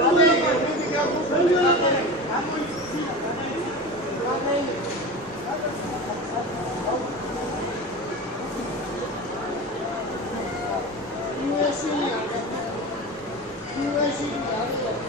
哥新娘子，哥新娘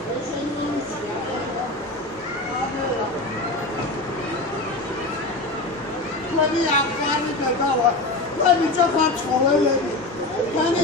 我穿新鞋了。哥了，哥你他吵来了，看你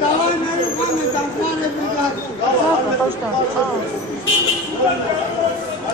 Давай, Мария Ивановна, там фары бегают. Да, да, да, да, да, да, да, да, да, да,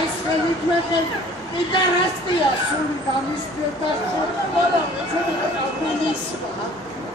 ეს ხელით მეხერ კიდე რასწია სული გამისდეთა ხო ხოლო ცოტა გამისვა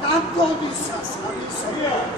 გამგონისას არის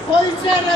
ხო იცერე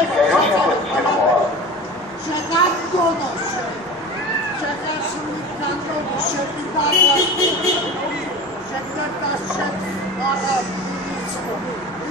შეგაგგონო შეგაშული კანტო შეგიდა შეგდა შეგ აღა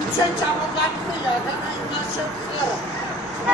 ისე ჩამოგაქვია და იმას შეხარა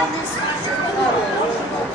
ამის ხაზე და რა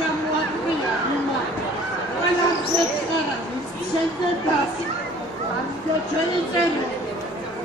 somewhat real, you might. When I'm 6'7", it's simply possible. I'm the Trinity Center.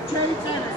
Trinity Center.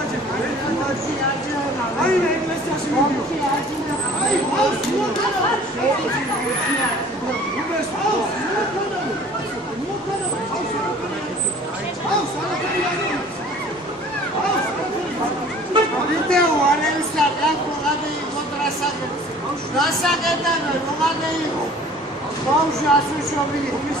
Vamos já, se eu chover, isso.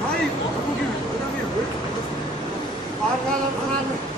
Vai, vamos, vamos, vamos. Vai, vamos, vamos.